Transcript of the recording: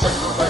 什 么